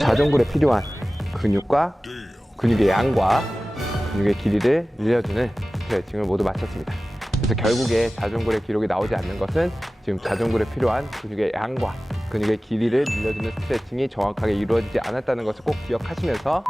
자전거에 필요한 근육과 근육의 양과 근육의 길이를 늘려주는 스트레칭을 모두 마쳤습니다. 그래서 결국에 자전거의 기록이 나오지 않는 것은 지금 자전거에 필요한 근육의 양과 근육의 길이를 늘려주는 스트레칭이 정확하게 이루어지지 않았다는 것을 꼭 기억하시면서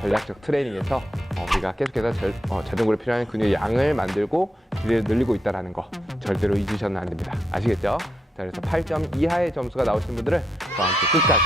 전략적 트레이닝에서 어, 우리가 계속해서 절- 어, 자전거에 필요한 근육의 양을 만들고 길이를 늘리고 있다는 거 절대로 잊으셔는 안 됩니다. 아시겠죠? 자, 그래서 8점 이하의 점수가 나오신 분들은 저한테 끝까지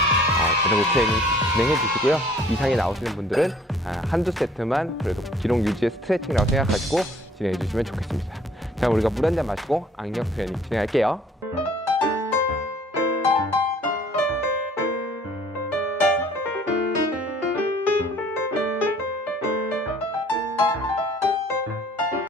전녁 아, 트레이닝 진행해 주시고요. 이상이 나오시는 분들은 아, 한두 세트만 그래도 기록 유지의 스트레칭이라고 생각하시고 진행해 주시면 좋겠습니다. 자, 우리가 물 한 잔 마시고 악력 트레이닝 진행할게요.